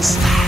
anos.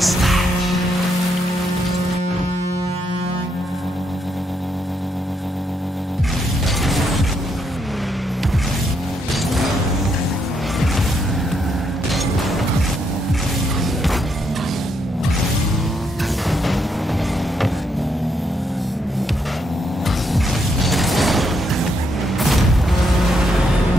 Stop.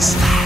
Thanks.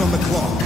on the clock.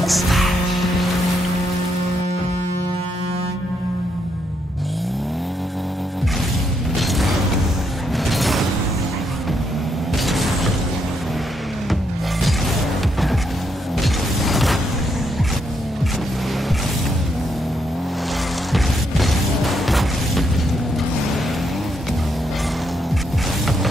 What's that?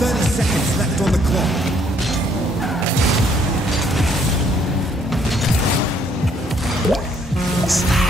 Thirty seconds left on the clock.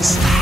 Thanks.